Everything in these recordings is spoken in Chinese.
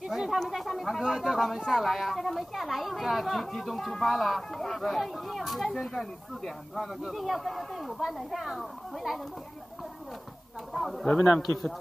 就是他们在上面堂拍哥叫他们下来呀叫，他们下来，因为现在那个集集中出发了。对，对，一定要跟现在你四点很快那一。定要跟着队伍，不然等下回来的路路是找不到的。Webinar kifet.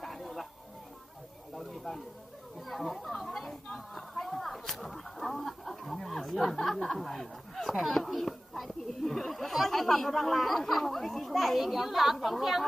在有老今天会，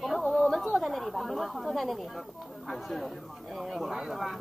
我们我们我们坐在那里吧，我们坐在那里。呃，过来了吧？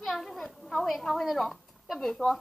对啊，就是他会他会那种，就比如说，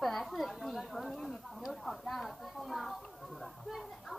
本来是你和你女朋友吵架了之后呢，哦，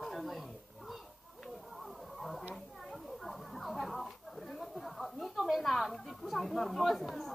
你不想跟我说是不是？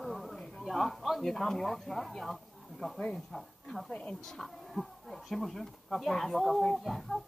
有，哦，你拿。有吃？有。咖啡茶。咖啡 and 茶。吃不吃？咖啡有咖啡。咖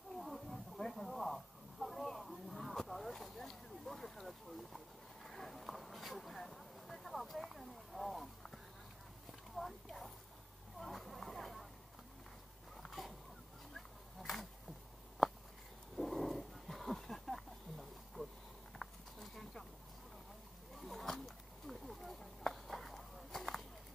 啡很好。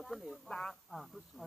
我这里拉啊，不行。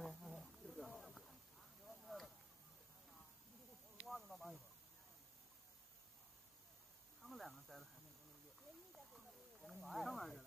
他们两个在的还没上来的了。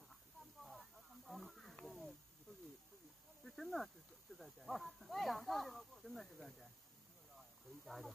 这真的是是在摘，真的是在摘。可以摘的。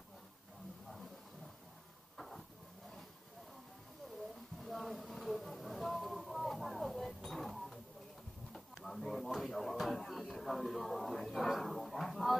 Do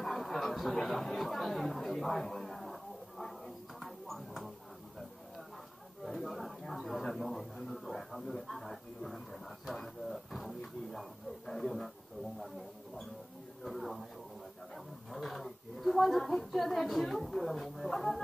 you want a picture there too?